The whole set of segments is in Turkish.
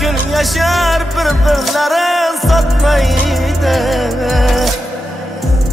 gün yaşar birbirlerini satmaydı.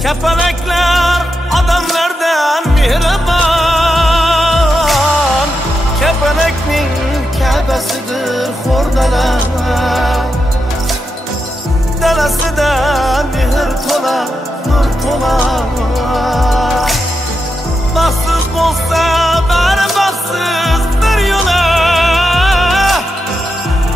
Kepenekler adamlardan mihriban. Kepeneknin kebesidir hordalar. Delasida mehr tola,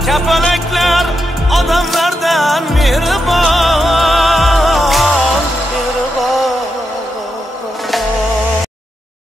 Chapel